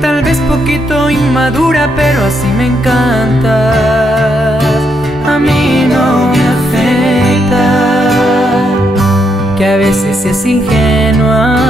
Tal vez poquito inmadura, pero así me encantas. A mí no me afecta que a veces es ingenua.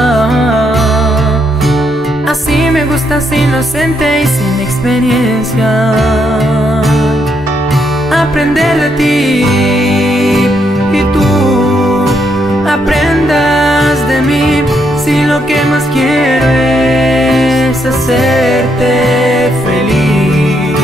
Así me gustas inocente y sin experiencia. Aprender de ti hacerte feliz,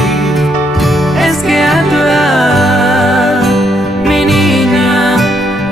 es que a tu edad, mi niña,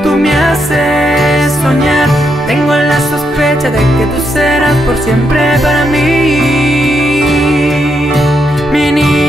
tú me haces soñar. Tengo la sospecha de que tú serás por siempre para mí. Mi niña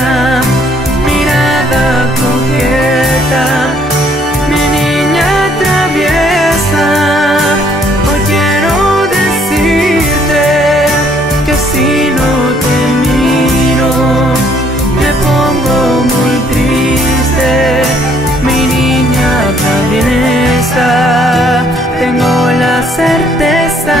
certeza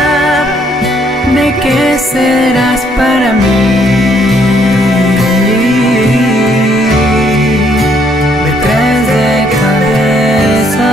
de que serás para mí. Me traes de cabeza.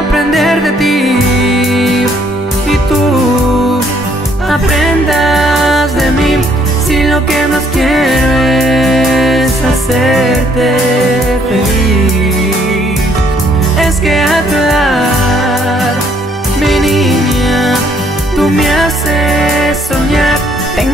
Aprender de ti y tú aprendas de mí. Si lo que más quiero es hacerte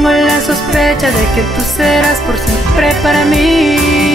La sospecha de que tú serás por siempre para mí.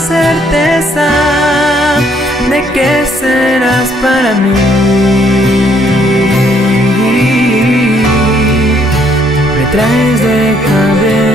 Certeza de que serás para mí. Me traes de cabeza.